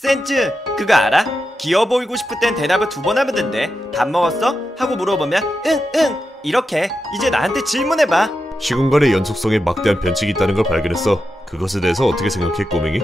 센츠 그거 알아? 귀여워 보이고 싶을 땐 대답을 두 번 하면 된대 밥 먹었어? 하고 물어보면 응응 이렇게 이제 나한테 질문해봐 시공간의 연속성에 막대한 변칙이 있다는 걸 발견했어. 그것에 대해서 어떻게 생각해, 꼬맹이?